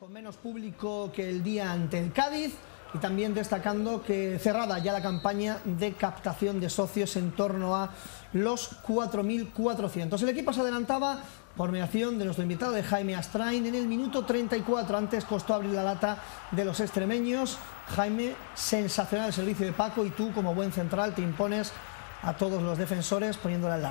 Con menos público que el día ante el Cádiz y también destacando que cerrada ya la campaña de captación de socios en torno a los 4.400. El equipo se adelantaba por mediación de nuestro invitado de Jaime Astrain en el minuto 34. Antes costó abrir la lata de los extremeños. Jaime, sensacional el servicio de Paco y tú como buen central te impones a todos los defensores poniéndola en la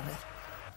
red.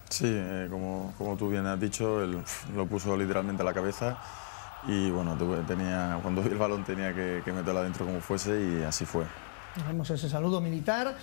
Sí, eh, como, como, tú bien has dicho, él lo puso literalmente a la cabeza y bueno, tenía, cuando vi el balón tenía que, que meterla adentro como fuese y así fue. Vemos ese saludo militar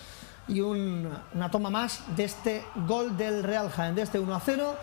y una toma más de este gol del Real Jaén, de este 1 a 0.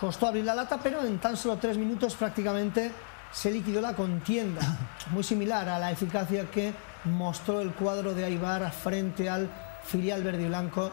Costó abrir la lata, pero en tan solo tres minutos prácticamente se liquidó la contienda. Muy similar a la eficacia que mostró el cuadro de Aibar frente al filial verde y blanco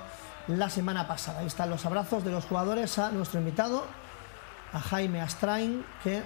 la semana pasada. Ahí están los abrazos de los jugadores a nuestro invitado, a Jaime Astrain, que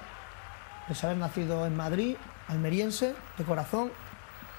pese haber nacido en Madrid, almeriense, de corazón,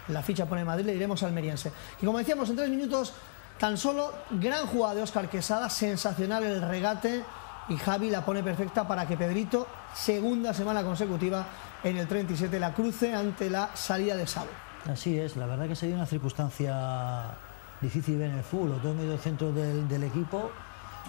la ficha pone Madrid, le diremos almeriense. Y como decíamos, en tres minutos, tan solo gran jugada de Óscar Quesada, sensacional el regate, y Javi la pone perfecta para que Pedrito, segunda semana consecutiva en el 37, la cruce ante la salida de Sabo. Así es, la verdad que sería una circunstancia difícil ver en el fútbol, los dos medios centros del, del equipo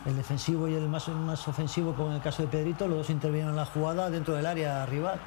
el defensivo y el más, más ofensivo, como en el caso de Pedrito, los dos intervinieron en la jugada dentro del área rival.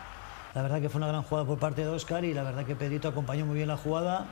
La verdad que fue una gran jugada por parte de Oscar y la verdad que Pedrito acompañó muy bien la jugada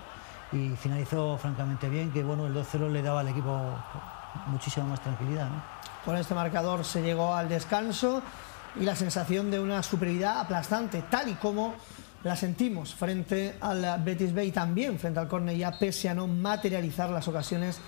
y finalizó francamente bien, que bueno, el 2-0 le daba al equipo muchísima más tranquilidad. Con este marcador se llegó al descanso y la sensación de una superioridad aplastante, tal y como la sentimos frente al Betis Bay también frente al Cornellá, pese a no materializar las ocasiones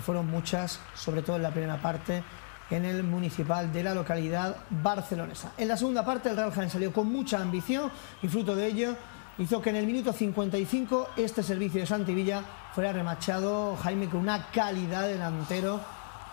fueron muchas, sobre todo en la primera parte, en el municipal de la localidad barcelonesa. En la segunda parte el Real Jaén salió con mucha ambición y fruto de ello hizo que en el minuto 55 este servicio de Santivilla fuera remachado Jaime con una calidad delantero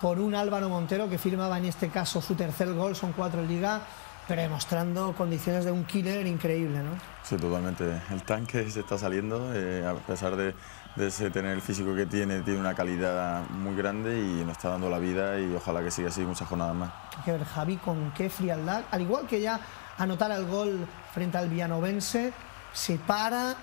por un Álvaro Montero que firmaba en este caso su tercer gol, son cuatro en liga, pero demostrando condiciones de un killer increíble, ¿no? Sí, totalmente. El tanque se está saliendo, eh, a pesar de, de ese tener el físico que tiene, tiene una calidad muy grande y nos está dando la vida y ojalá que siga así muchas jornadas más. Hay que ver Javi con qué frialdad, al igual que ya anotar el gol frente al Villanovense, se para,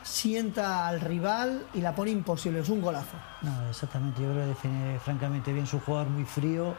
sienta al rival y la pone imposible, es un golazo. No, exactamente, yo creo que define francamente bien su jugador muy frío.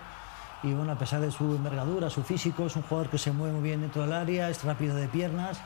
Y bueno, a pesar de su envergadura, su físico, es un jugador que se mueve muy bien dentro del área, es rápido de piernas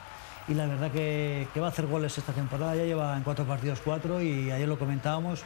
y la verdad que, va a hacer goles esta temporada, ya lleva en cuatro partidos cuatro y ayer lo comentábamos.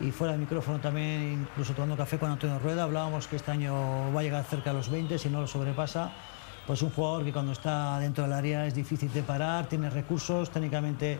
Y fuera del micrófono también, incluso tomando café con Antonio Rueda, hablábamos que este año va a llegar cerca a los 20 si no lo sobrepasa, pues un jugador que cuando está dentro del área es difícil de parar, tiene recursos, técnicamente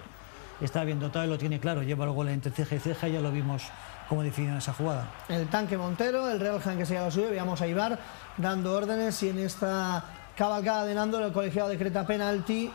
está bien dotado y lo tiene claro, lleva el gol entre ceja y ceja ya lo vimos cómo definió esa jugada. El tanque Montero, el Real Jaén que se lo suyo, veíamos a Ibar dando órdenes y en esta cabalgada de Nando el colegiado decreta penalti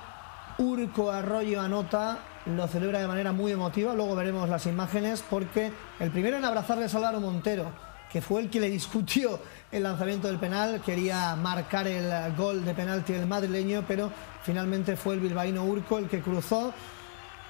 Urco Arroyo anota, lo celebra de manera muy emotiva, luego veremos las imágenes porque el primero en abrazarle es Álvaro Montero, que fue el que le discutió el lanzamiento del penal, quería marcar el gol de penalti del madrileño, pero finalmente fue el bilbaíno Urco el que cruzó,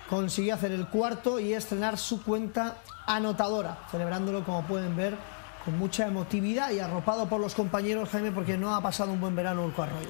consiguió hacer el cuarto y estrenar su cuenta anotadora, celebrándolo como pueden ver con mucha emotividad y arropado por los compañeros Jaime porque no ha pasado un buen verano Urco Arroyo.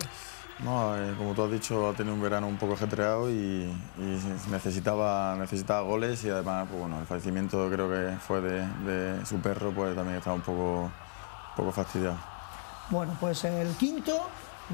No, eh, como tú has dicho, ha tenido un verano un poco ajetreado y, necesitaba, necesitaba goles y además pues, bueno, el fallecimiento creo que fue de, su perro, pues también estaba un poco, poco fastidiado. Bueno, pues el quinto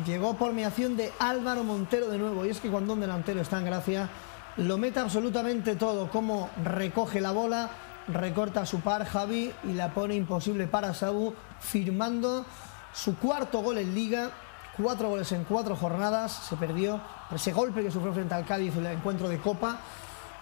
llegó por mediación de Álvaro Montero de nuevo. Y es que cuando un delantero está en gracia lo mete absolutamente todo, como recoge la bola, recorta su par Javi y la pone imposible para Sabu, firmando su cuarto gol en liga cuatro goles en cuatro jornadas, se perdió por ese golpe que sufrió frente al Cádiz en el encuentro de Copa,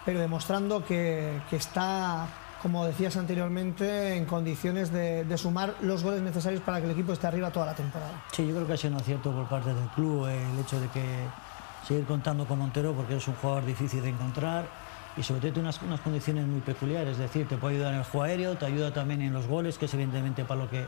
pero demostrando que, que está, como decías anteriormente, en condiciones de, de, sumar los goles necesarios para que el equipo esté arriba toda la temporada. Sí, yo creo que ha sido un acierto por parte del club el hecho de que seguir contando con Montero porque es un jugador difícil de encontrar y sobre todo tiene unas, unas condiciones muy peculiares, es decir, te puede ayudar en el juego aéreo, te ayuda también en los goles, que es evidentemente para lo que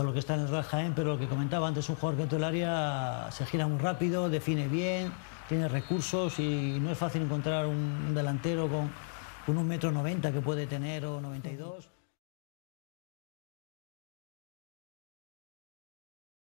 por lo que está en el Real Jaén, pero lo que comentaba antes, un jugador que dentro del área se gira muy rápido, define bien, tiene recursos y no es fácil encontrar un delantero con, con un metro noventa que puede tener o 92.